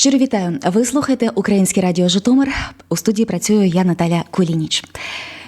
Щиро вітаю. Ви слухаєте Українське Радіо Житомир. У студії працюю я Наталя Колініч.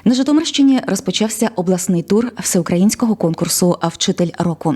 На Житомирщині розпочався обласний тур всеукраїнського конкурсу Вчитель року.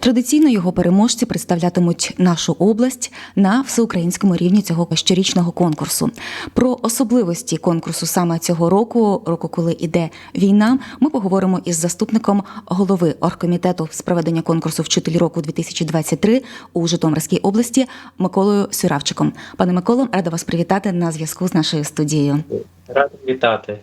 Традиційно його переможці представлятимуть нашу область на всеукраїнському рівні цього щорічного конкурсу. Про особливості конкурсу саме цього року, року, коли іде війна, ми поговоримо із заступником голови оргкомітету з проведення конкурсу Вчитель року 2023 у Житомирській області Миколою Сюравчиком. Пане Миколо, рада вас привітати на зв'язку з нашою студією. Радий вітати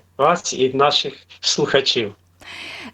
вас і наших слухачів.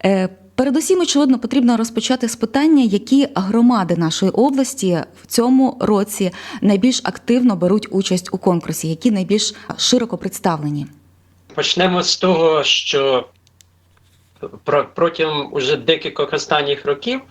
Е, Передусім, очевидно, потрібно розпочати з питання, які громади нашої області в цьому році найбільш активно беруть участь у конкурсі, які найбільш широко представлені. Почнемо з того, що протягом уже декількох останніх років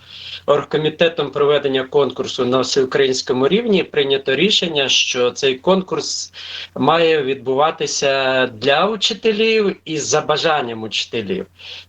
оргкомітетом проведення конкурсу на всеукраїнському рівні прийнято рішення, що цей конкурс має відбуватися для учителів і за бажанням учителів.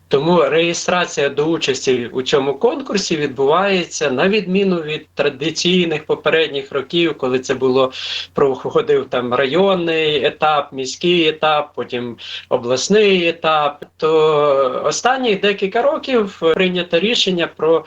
Тому реєстрація до участі у цьому конкурсі відбувається на відміну від традиційних попередніх років, коли це було проходив там районний етап, міський етап, потім обласний етап. То останні декілька років прийнято рішення про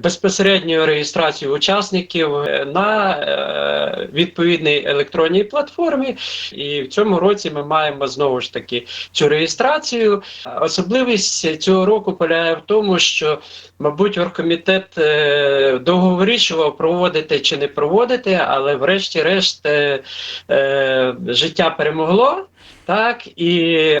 безпосередню реєстрацію учасників на е, відповідній електронній платформі. І в цьому році ми маємо знову ж таки цю реєстрацію. Особливість цього року полягає в тому, що, мабуть, оргкомітет е, довго вирішував, проводити чи не проводити, але врешті-решт е, е, життя перемогло. Так, і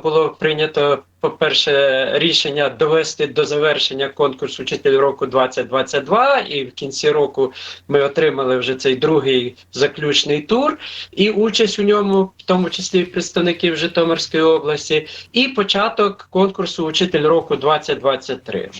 було прийнято, по-перше, рішення довести до завершення конкурсу «Вчитель року 2022, і в кінці року ми отримали вже цей другий заключний тур, і участь у ньому, в тому числі представників Житомирської області, і початок конкурсу «Учитель року 2023.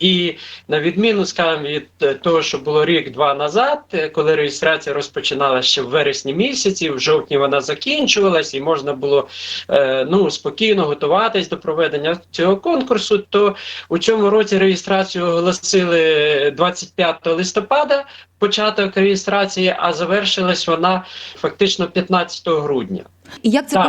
І на відміну, скажімо, від е, того, що було рік-два назад, е, коли реєстрація розпочиналася ще в вересні місяці, в жовтні вона закінчувалась, і можна було е, ну спокійно готуватись до проведення цього конкурсу. То у цьому році реєстрацію оголосили 25 листопада. Початок реєстрації, а завершилась вона фактично 15 грудня. І як це Так,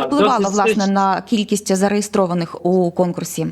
повпливало досить власне на кількість зареєстрованих у конкурсі?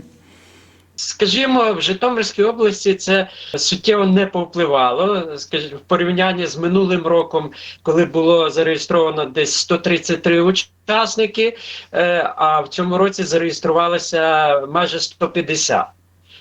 Скажімо, в Житомирській області це суттєво не повпливало. Скажімо, в порівнянні з минулим роком, коли було зареєстровано десь 133 учасники, е, а в цьому році зареєструвалося майже 150.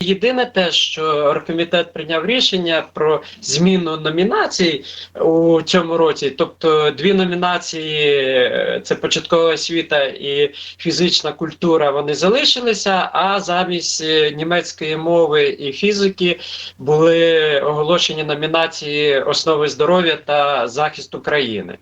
Єдине те, що оргкомітет прийняв рішення про зміну номінацій у цьому році. Тобто дві номінації е, це початкова освіта і фізична культура. Вони залишилися. А замість е, німецької мови і фізики були оголошені номінації основи здоров'я та захист України.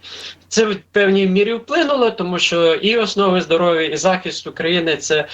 Це в певній мірі вплинуло, тому що і основи здоров'я, і захист України це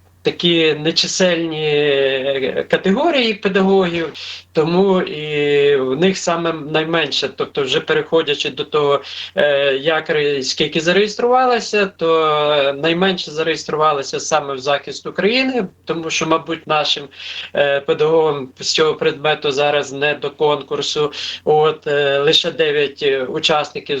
такі нечисельні е, категорії педагогів, тому і в них саме найменше. Тобто, вже переходячи до того, е, як скільки зареєструвалося, то найменше зареєструвалося саме в захист України, тому що, мабуть, нашим е, педагогам з цього предмету зараз не до конкурсу. От е, лише 9 учасників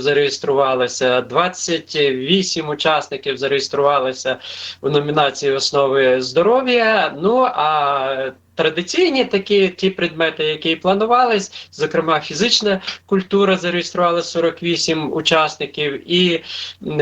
зареєструвалося, 28 учасників зареєструвалося в номінації основи здоров'я. Ну а традиційні такі ті предмети, які і планувались, зокрема фізична культура зареєструвала 48 учасників, і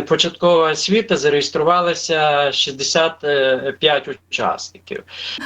початкова освіта зареєструвалася 65 учасників.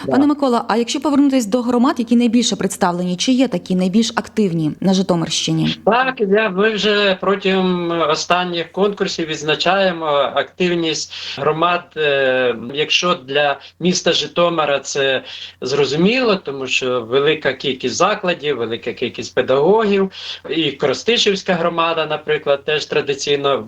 Пане Микола, а якщо повернутися до громад, які найбільше представлені, чи є такі найбільш активні на Житомирщині? Так, я, ми вже протягом останніх конкурсів відзначаємо активність громад. Е, якщо для міста Житомира це зрозуміло, тому що велика кількість закладів, велика кількість педагогів, і Кростишівська громада, наприклад, теж традиційно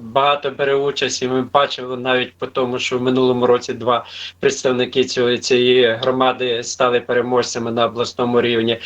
багато бере участь. І ми бачили навіть по тому, що в минулому році два представники цієї громади стали переможцями на обласному рівні.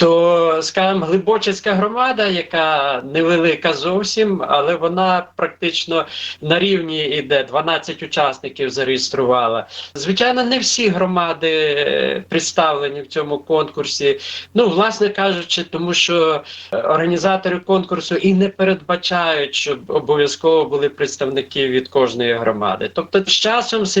То, скажімо, Глибочицька громада, яка невелика зовсім, але вона практично на рівні йде 12 учасників зареєструвала. Звичайно, не всі громади е, представлені в цьому конкурсі. Ну, власне кажучи, тому що е, організатори конкурсу і не передбачають, щоб обов'язково були представники від кожної громади. Тобто, з часом все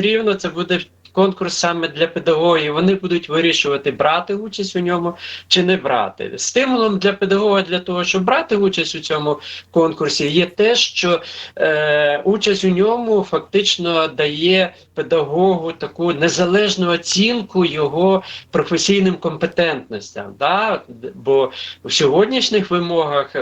рівно це буде. Конкурс саме для педагогів, вони будуть вирішувати, брати участь у ньому чи не брати. Стимулом для педагога для того, щоб брати участь у цьому конкурсі, є те, що е, участь у ньому фактично дає педагогу таку незалежну оцінку його професійним компетентностям. Да? Бо в сьогоднішніх вимогах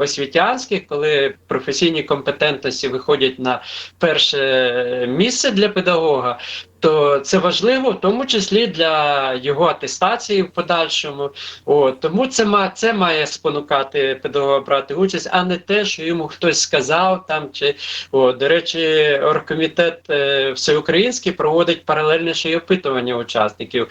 освітянських, коли професійні компетентності виходять на перше місце для педагога, то це важливо, в тому числі для його атестації в подальшому. От, тому це ма це має спонукати педагога брати участь, а не те, що йому хтось сказав там. Чи о, до речі, оргкомітет е, всеукраїнський проводить паралельне ще й опитування учасників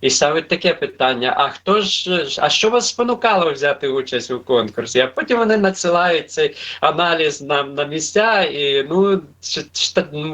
і ставить таке питання: а хто ж а що вас спонукало взяти участь у конкурсі? А потім вони надсилають цей аналіз нам на місця, і ну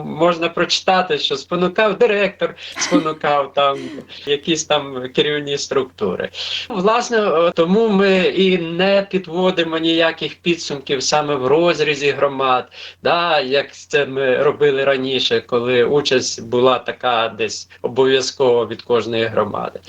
можна прочитати, що спонукав директор, спонукав там якісь там керівні структури. Власне, е, тому ми і не підводимо ніяких підсумків саме в розрізі громад, да, як це ми робили раніше, коли участь була така десь обов'язково від кожної громади.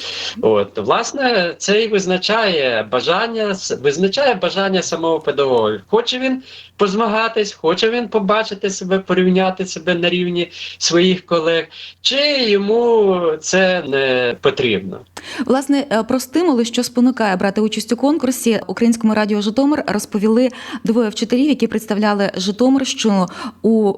От, власне, це і визначає бажання, визначає бажання самого педагога. Хоче він позмагатись, хоче він побачити себе, порівняти себе на рівні своїх колег, чи йому це не потрібно. Власне, е, про стимули, що спонукає брати участь у конкурсі, українському радіо Житомир розповіли двоє вчителів, які представляли Житомирщину у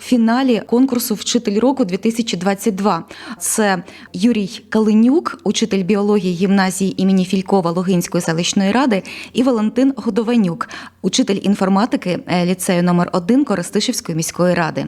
фіналі конкурсу Вчитель року 2022. Це Юрій Калинюк, учитель біології гімназії імені Фількова Логинської селищної ради, і Валентин Годованюк, учитель інформатики е, ліцею номер 1 Коростишівської міської ради.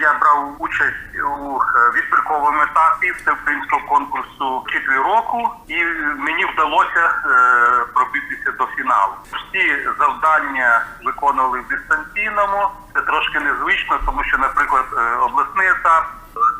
Я брав участь у е, відбірковому етапі всеукраїнського конкурсу вчитель року, і мені вдалося е, пробитися до фіналу. Всі завдання виконували в дистанційному. Це трошки незвично, тому що, наприклад, е, обласний етап.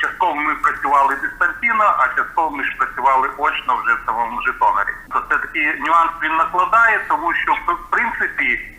Частково ми працювали дистанційно, а частково ми ж працювали очно вже в самому Житомирі. То це такий нюанс він накладає, тому що в принципі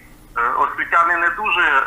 освітяни не дуже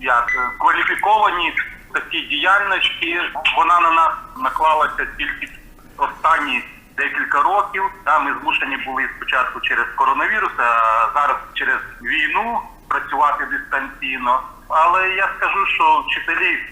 як кваліфіковані такій діяльності. Вона на нас наклалася тільки останні декілька років. Та ми змушені були спочатку через коронавірус, а зараз через війну працювати дистанційно. Але я скажу, що вчителі е,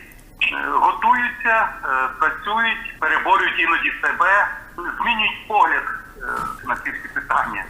готуються, е, працюють, переборюють іноді себе, змінюють погляд е, на ці всі питання.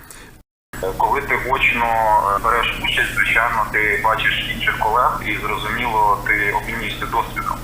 Коли ти очно е, береш участь, звичайно, ти бачиш інших колег і зрозуміло, ти обмінюєшся досвідом.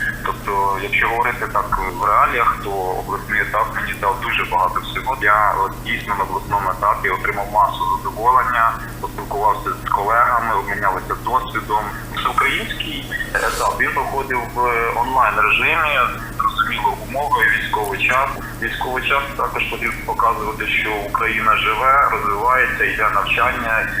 Тобто, якщо говорити так в реаліях, то обласний етап мені дав дуже багато всього. Я от, дійсно на обласному етапі отримав масу задоволення, поспілкувався з колегами, обмінялися досвідом. Всеукраїнський етап він проходив в онлайн режимі. Зрозуміло, умови, військовий час. Військовий час також потрібно показувати, що Україна живе, розвивається, йде навчання і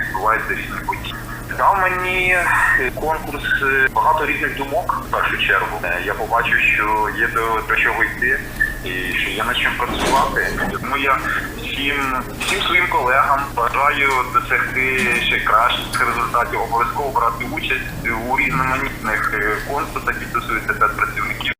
відбуваються різні події. Дав мені е, конкурс е, багато різних думок в першу чергу. Е, Я побачив, що є до, до чого йти і що є над чим працювати. Тому я всім, всім своїм колегам бажаю досягти ще кращих результатів, обов'язково брати участь у різноманітних конкурсах, які стосуються педпрацівників.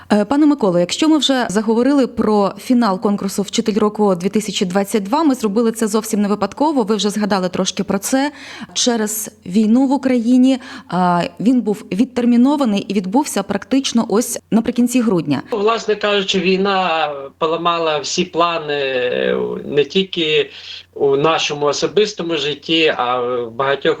Е, Пане Миколо, якщо ми вже заговорили про фінал конкурсу Вчитель року 2022, ми зробили це зовсім не випадково. Ви вже згадали трошки про це. Через війну в Україні е, він був відтермінований і відбувся практично ось наприкінці грудня. Власне кажучи, війна поламала всі плани е, не тільки у нашому особистому житті, а в багатьох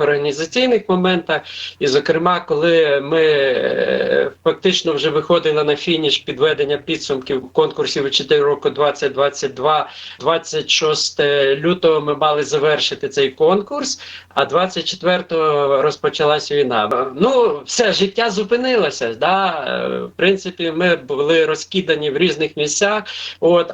організаційних моментах. І, зокрема, коли ми е, фактично вже виходили на фініш підведення підсумків конкурсів «Учитель року 2022, 26 лютого ми мали завершити цей конкурс, а 24-го розпочалась війна. Ну, все життя зупинилося. Да? Е, В принципі, ми були розкидані в різних місцях, от,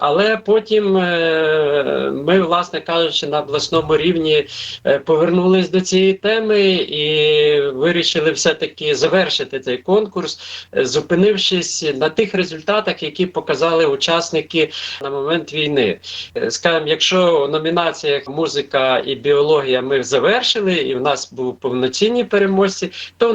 але потім е, ми, власне кажучи, кажучи, на обласному рівні е, повернулись до цієї теми і вирішили все-таки завершити цей конкурс, е, зупинившись на тих результатах, які показали учасники на момент війни. Е, Скажімо, якщо у номінаціях музика і біологія ми завершили, і в нас були повноцінні переможці, то в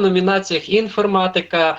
номінаціях інформатика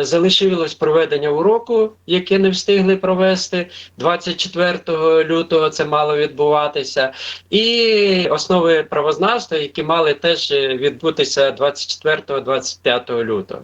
залишилось проведення уроку, яке не встигли провести 24 лютого. Це мало відбуватися, і основи правознавства, які мали теж е, відбутися 24-25 лютого.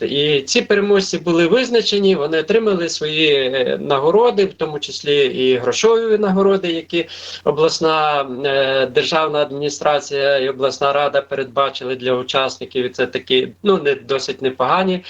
І ці переможці були визначені, вони отримали свої е, нагороди, в тому числі і грошові нагороди, які обласна е, державна адміністрація і обласна рада передбачили для учасників. І це такі ну не досить непогані.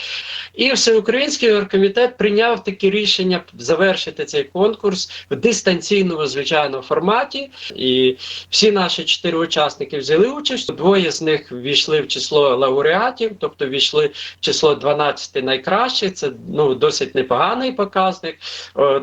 І всеукраїнський оргкомітет прийняв таке рішення завершити цей конкурс в дистанційному звичайному форматі. І всі наші чотири учасники взяли участь. Двоє з них ввійшли в число лауреатів, тобто ввійшли в число 12 найкращих. Це ну досить непоганий показник.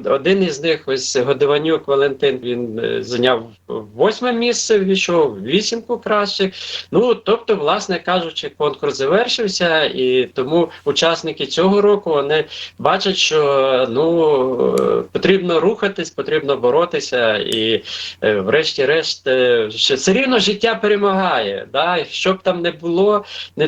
Один із них, ось Годованюк Валентин, він е, зайняв восьме місце, ввійшов вісімку кращих. Ну тобто, власне кажучи, конкурс завершився, і тому учасники цього року вони бачать, що ну е, потрібно рухатись, потрібно боротися, і е, врешті-решт, е, все рівно життя перемагає. Да? Що б там не було, не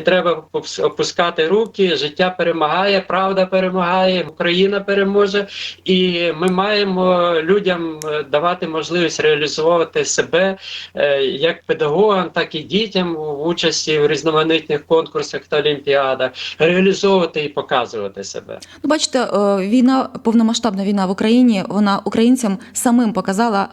треба опус- опускати руки. Життя перемагає, правда перемагає, Україна переможе, і ми маємо людям е, давати можливість реалізовувати себе е, як педагогам, так і дітям в участі в різноманітних конкурсах та олімпіадах, реалізовувати і показувати себе. Ну, бачите, війна, повномасштабна війна в Україні, вона українцям самим показала,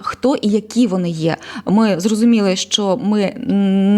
хто і які вони є. Ми зрозуміли, що ми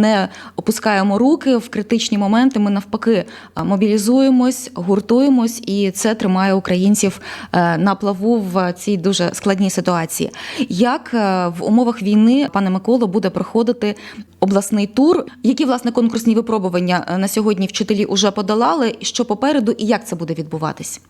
не опускаємо руки в критичні моменти. Ми навпаки е, мобілізуємось, гуртуємось, і це тримає українців е, на плаву в цій дуже складній ситуації. Як е, в умовах війни, пане Миколо, буде проходити обласний тур? Які власне конкурсні випробування на сьогодні вчителі вже подолали? Що попереду, і як це буде відбуватись?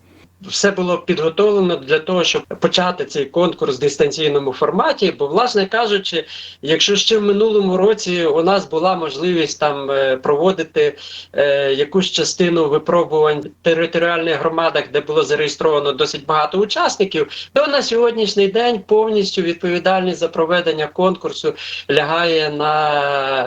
Все було підготовлено для того, щоб почати цей конкурс в дистанційному форматі. Бо, власне кажучи, якщо ще в минулому році у нас була можливість там е, проводити е, якусь частину випробувань в територіальних громадах, де було зареєстровано досить багато учасників, то на сьогоднішній день повністю відповідальність за проведення конкурсу лягає на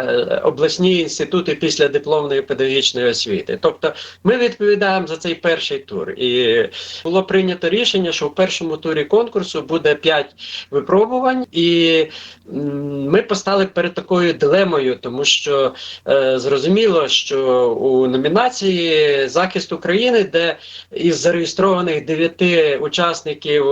е, обласні інститути після дипломної педагогічної освіти. Тобто ми відповідаємо за цей перший тур. І було прийнято рішення, що в першому турі конкурсу буде 5 випробувань, і ми постали перед такою дилемою, тому що е, зрозуміло, що у номінації захист України, де із зареєстрованих 9 учасників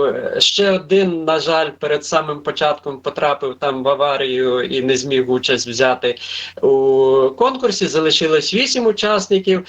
е, ще один, на жаль, перед самим початком потрапив там в аварію і не зміг участь взяти у конкурсі. Залишилось 8 учасників.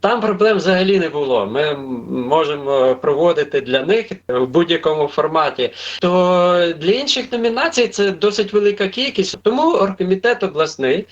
Там проблем взагалі не було. Ми можемо проводити для них в будь-якому форматі. То для інших номінацій це досить велика кількість. Тому оргкомітет обласний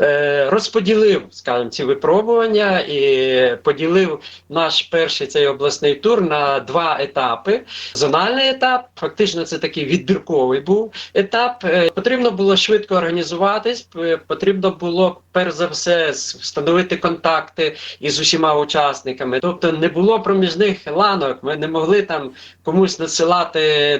е, розподілив, скажімо, ці випробування і поділив наш перший цей обласний тур на два етапи. Зональний етап, фактично, це такий відбірковий був етап. Е, потрібно було швидко організуватись, потрібно було перш за все встановити контакти із усіма учасниками. Тобто не було проміжних ланок. Ми не могли там комусь надсилати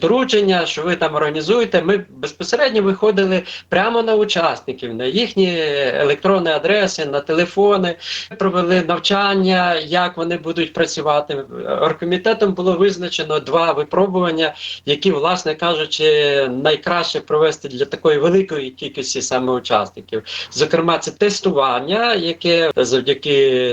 доручення, що ви там організуєте. Ми безпосередньо виходили прямо на учасників, на їхні електронні адреси, на телефони, провели навчання, як вони будуть працювати. Оргкомітетом було визначено два випробування, які, власне кажучи, найкраще провести для такої великої кількості саме учасників. Зокрема, це тестування, яке завдяки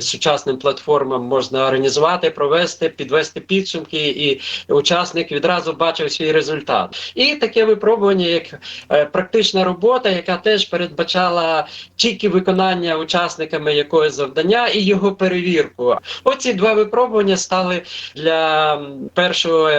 сучасним платформам можна організувати, провести, підвести підсумки, і учасник відразу бачив свій результат. І таке випробування, як е, практична робота, яка теж передбачала тільки виконання учасниками якогось завдання і його перевірку. Оці два випробування стали для першого.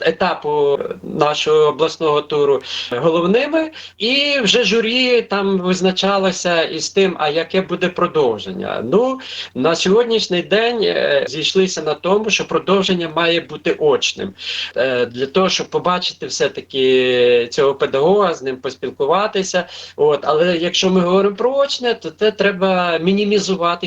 Етапу нашого обласного туру головними, і вже журі там визначалося із тим, а яке буде продовження. Ну на сьогоднішній день е, зійшлися на тому, що продовження має бути очним Е, для того, щоб побачити все-таки цього педагога, з ним поспілкуватися. От, але якщо ми говоримо про очне, то це треба мінімізувати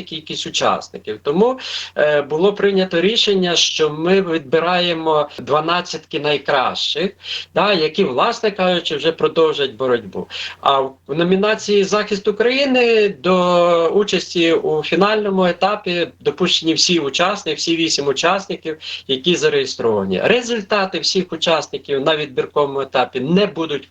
кількість учасників. Тому е, було прийнято рішення, що ми відбираємо 12 найкращих, да, які, власне кажучи, вже продовжать боротьбу. А в номінації Захист України до участі у фінальному етапі допущені всі учасники, всі вісім учасників, які зареєстровані. Результати всіх учасників на відбірковому етапі не будуть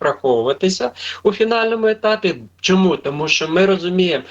враховуватися у фінальному етапі. Чому? Тому що ми розуміємо,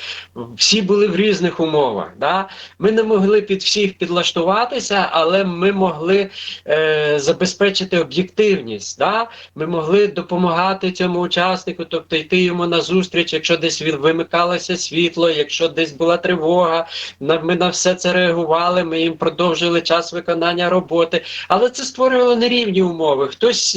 всі були в різних умовах. Да? Ми не могли під всіх підлаштуватися, але ми могли е, забезпечити об'єктивність. Да? Ми могли допомагати цьому учаснику, тобто йти йому на зустріч, якщо десь вимикалося світло, якщо десь була тривога. Ми на все це реагували, ми їм продовжили час виконання роботи. Але це створювало нерівні умови. Хтось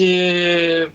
е,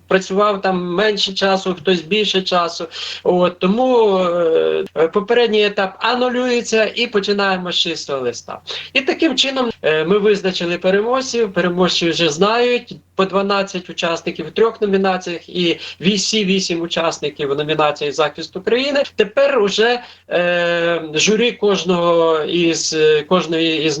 працював там менше часу, хтось більше часу. От тому е, попередній етап анулюється і починаємо з чистого листа. І таким чином е, ми визначили переможців. Переможці вже знають 前 по 12 учасників в трьох номінаціях і 8 учасників у номінації захист України. Тепер уже е, журі кожного із кожної із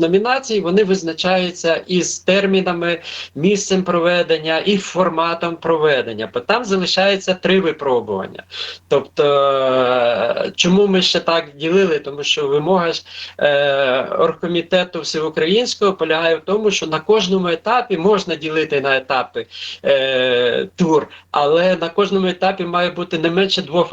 номінацій вони визначаються із термінами, місцем проведення і форматом проведення. Бо там залишається три випробування. Тобто, е, чому ми ще так ділили? Тому що вимога ж е, оргкомітету всеукраїнського полягає в тому, що на кожному етапі можна ділити на етапи е, тур, але на кожному етапі має бути не менше двох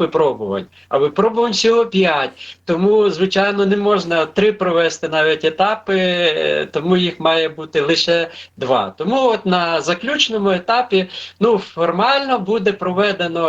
випробувань. А випробувань всього п'ять. Тому, звичайно, не можна три провести навіть етапи, е, тому їх має бути лише два. Тому от на заключному етапі ну формально буде проведено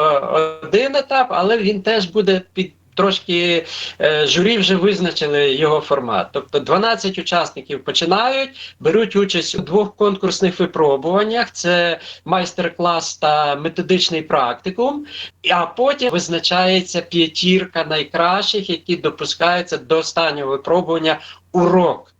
один етап, але він теж буде під. Трошки е, журі вже визначили його формат. Тобто 12 учасників починають, беруть участь у двох конкурсних випробуваннях: це майстер-клас та методичний практикум. А потім визначається п'ятірка найкращих, які допускаються до останнього випробування урок.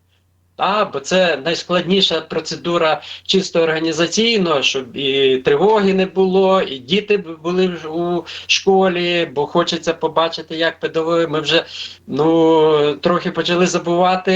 Та, бо це найскладніша процедура чисто організаційно, щоб і тривоги не було, і діти були у школі, бо хочеться побачити, як педагоги. Ми вже ну трохи почали забувати,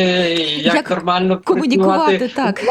як, Як нормально комунікувати, так.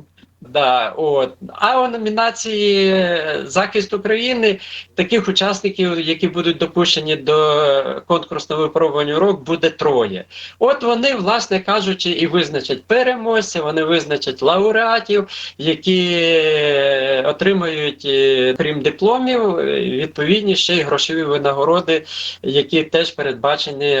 Да, от. А у номінації е, захист України таких учасників, які будуть допущені до конкурсного випробування урок, буде троє. От вони, власне кажучи, і визначать переможця, вони визначать лауреатів, які е, отримають, е, крім дипломів, відповідні ще й грошові винагороди, які теж передбачені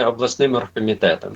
обласним оргкомітетом.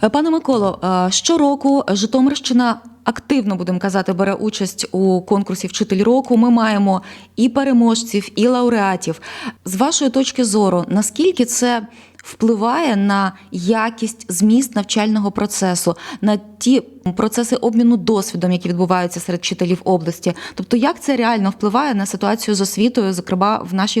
Пане Миколо, щороку Житомирщина активно будемо казати бере участь у конкурсі Вчитель року. Ми маємо і переможців, і лауреатів. З вашої точки зору, наскільки це впливає на якість зміст навчального процесу, на ті процеси обміну досвідом, які відбуваються серед вчителів області? Тобто, як це реально впливає на ситуацію з освітою, зокрема в нашій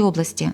області?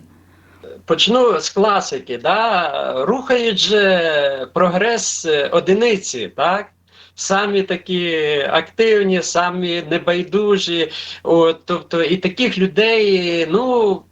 Почну з класики, да? рухають же прогрес е, одиниці, так? Самі такі активні, самі небайдужі. От, тобто, і таких людей, ну.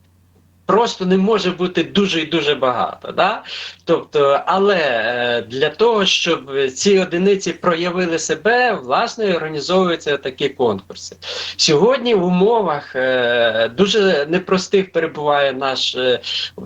Просто не може бути дуже і дуже багато. Да? Тобто, але е, для того, щоб ці одиниці проявили себе, власне, організовуються такі конкурси. Сьогодні в умовах е, дуже непростих перебуває наш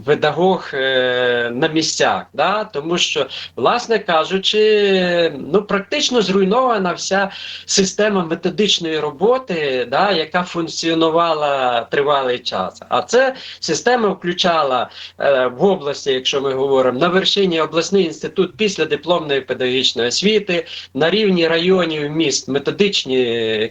педагог е, на місцях, да? тому що, власне кажучи, ну практично зруйнована вся система методичної роботи, да? яка функціонувала тривалий час. А це система система включала е, в області, якщо ми говоримо, на вершині обласний інститут після дипломної педагогічної освіти, на рівні районів міст методичні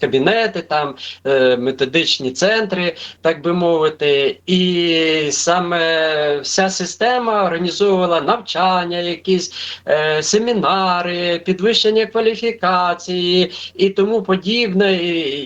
кабінети, там е, методичні центри, так би мовити, і саме вся система організовувала навчання, якісь е, семінари, підвищення кваліфікації і тому подібне.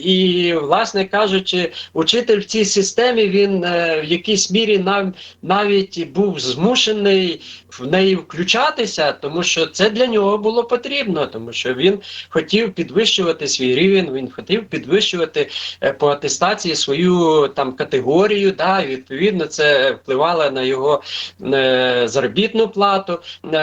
І, власне кажучи, учитель в цій системі він в якійсь мірі нав, навіть був змушений в неї включатися, тому що це для нього було потрібно, тому що він хотів підвищувати свій рівень, він хотів підвищувати е, по атестації свою там категорію. Да, і відповідно це впливало на його е, заробітну плату. Е,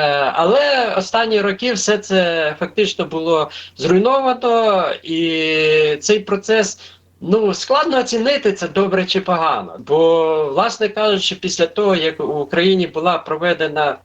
але останні роки все це фактично було зруйновано, і цей процес. Ну, складно оцінити це добре чи погано. Бо, власне кажучи, після того, як в Україні була проведена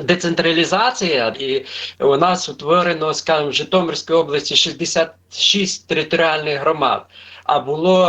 децентралізація, і у нас утворено, скажімо, в Житомирській області 66 територіальних громад. А було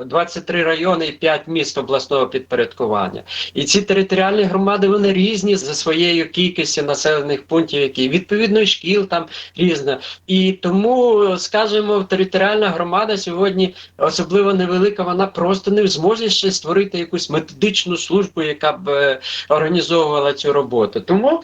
е, 23 райони і 5 міст обласного підпорядкування. І ці територіальні громади вони різні за своєю кількістю населених пунктів, які відповідно шкіл там різна. І тому, скажімо, територіальна громада сьогодні особливо невелика, вона просто не зможе ще створити якусь методичну службу, яка б е, організовувала цю роботу. Тому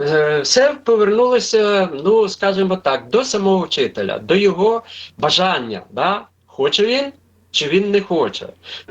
е, все повернулося, ну скажімо так, до самого вчителя, до його бажання. Да? Хоче він чи він не хоче.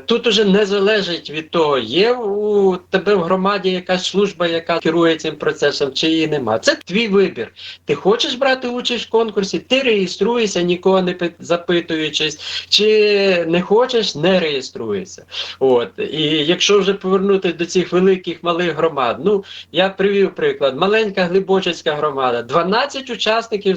Тут уже не залежить від того, є у тебе в громаді якась служба, яка керує цим процесом, чи її нема. Це твій вибір. Ти хочеш брати участь в конкурсі, ти реєструєшся, нікого не запитуючись, чи не хочеш, не реєструєшся. От. І якщо вже повернутися до цих великих малих громад, ну я привів приклад. Маленька Глибочицька громада, 12 учасників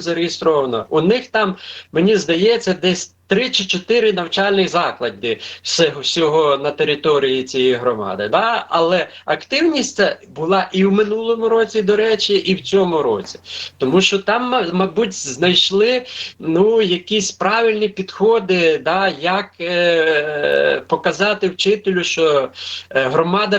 зареєстровано. У них там, мені здається, десь. Три чи чотири навчальних заклади всього, всього на території цієї громади. Да? Але активність була і в минулому році, до речі, і в цьому році. Тому що там, мабуть, знайшли ну, якісь правильні підходи, да, як е, показати вчителю, що е, громада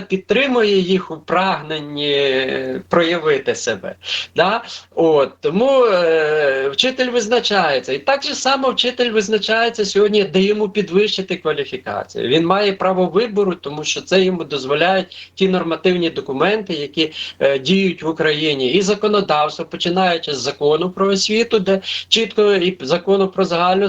підтримує їх у прагненні е, проявити себе. Да? От, тому е, вчитель визначається. І так же само вчитель визначається сьогодні, де йому підвищити кваліфікацію. Він має право вибору, тому що це йому дозволяють ті нормативні документи, які е, діють в Україні, і законодавство, починаючи з закону про освіту, де чітко і закону про загальну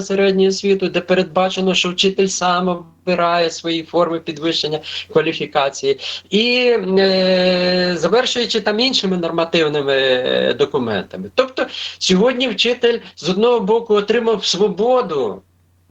середню освіту, де передбачено, що вчитель сам обирає свої форми підвищення кваліфікації, і е, завершуючи там іншими нормативними е, документами. Тобто сьогодні вчитель з одного боку отримав свободу,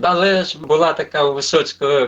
але ж була така у Висоцького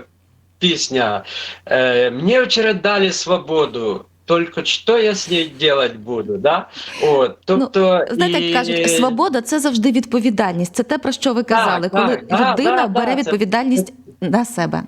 пісня е, «Мені вчора дали свободу». Тільки що я з нею делать буду, да? От, тобто, Знаєте, і- як кажуть, свобода це завжди відповідальність. Це те, про що ви казали, так, коли так, людина так, бере так, це- відповідальність на себе.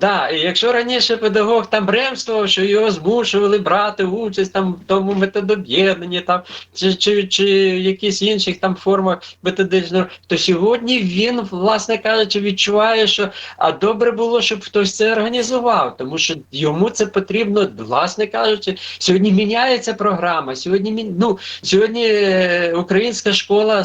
Да, і якщо раніше педагог там ремствував, що його змушували брати участь там в тому методоб'єднанні, там чи, чи, чи якісь інших там формах методичного, то сьогодні він, власне кажучи, відчуває, що а добре було, щоб хтось це організував, тому що йому це потрібно, власне кажучи, сьогодні міняється програма. Сьогодні ну, сьогодні е, українська школа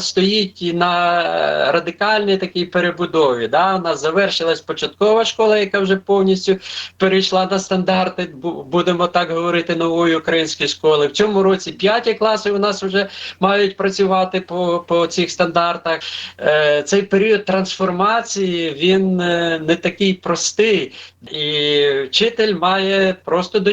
стоїть на радикальній такій перебудові. Да? Нас завершилась початкова школа, яка вже повністю перейшла на стандарти, будемо так говорити, нової української школи. В цьому році п'яті класи у нас вже мають працювати по, по цих стандартах. Е, цей період трансформації він е, не такий простий, і вчитель має просто до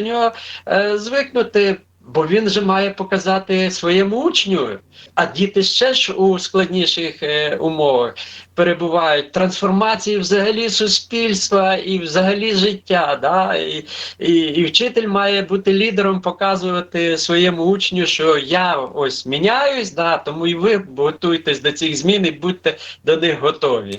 нього е, звикнути. Бо він же має показати своєму учню, а діти ще ж у складніших е, умовах перебувають трансформації взагалі суспільства і взагалі життя. Да? І, і, і вчитель має бути лідером, показувати своєму учню, що я ось міняюсь, да, тому і ви готуйтесь до цих змін і будьте до них готові.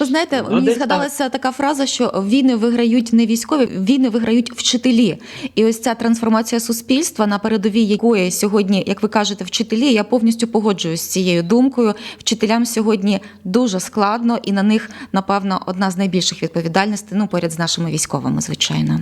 Ви знаєте, Ну, мені згадалася така фраза, що війни виграють не військові, війни виграють вчителі. І ось ця трансформація суспільства, на передовій якої сьогодні, як ви кажете, вчителі, я повністю погоджуюсь з цією думкою. Вчителям сьогодні дуже складно, і на них, напевно, одна з найбільших відповідальностей, ну поряд з нашими військовими, звичайно.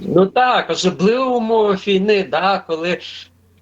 Ну так, особливо умови війни, да, коли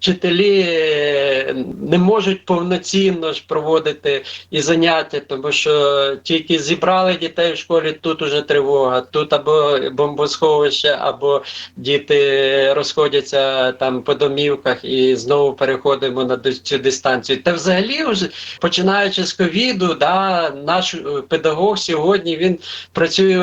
вчителі е, не можуть повноцінно ж проводити і заняття, тому що тільки зібрали дітей в школі, тут уже тривога, тут або бомбосховище, або діти розходяться там по домівках і знову переходимо на цю дистанцію. Та взагалі, вже починаючи з ковіду, да, наш е, педагог сьогодні він працює в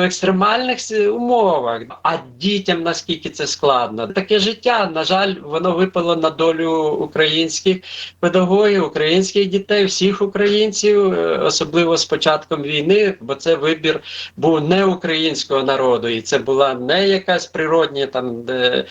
екстремальних умовах. А дітям наскільки це складно? Таке життя, на жаль, воно випало на долю українських педагогів, українських дітей, всіх українців, е, особливо з початком війни, бо це вибір був не українського народу, і це була не якась природня там, де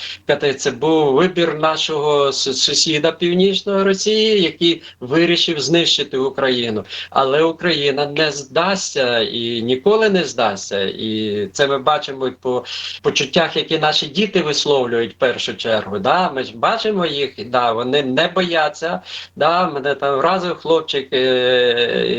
це був вибір нашого сусіда північної Росії, який вирішив знищити Україну. Але Україна не здасться і ніколи не здасться. І це ми бачимо по почуттях, які наші діти висловлюють в першу чергу. Да? Ми ж бачимо їх, да, вони не бояться. Да? Мене там вразив хлопчик, е, е,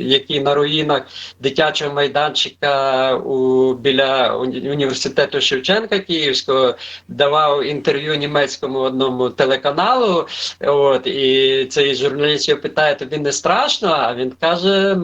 який на руїнах дитячого майданчика у, біля уні- університету Шевченка Київського давав інтерв'ю німецькому одному телеканалу. От, і цей журналіст його питає: тобі не страшно? А він каже: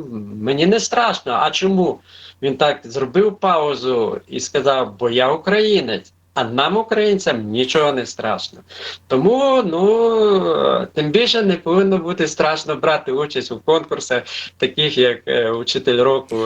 Мені не страшно. А чому? Він так зробив паузу і сказав: Бо я українець. А нам, українцям, нічого не страшно. Тому ну тим більше не повинно бути страшно брати участь у конкурсах, таких як е, учитель року,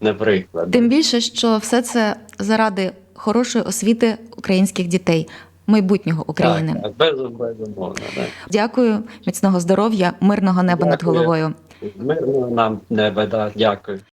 наприклад. Тим більше, що все це заради хорошої освіти українських дітей, майбутнього України. Так, так, безум- безумовно. Так. Дякую, міцного здоров'я, мирного неба над головою. Мирного нам неба, да, дякую.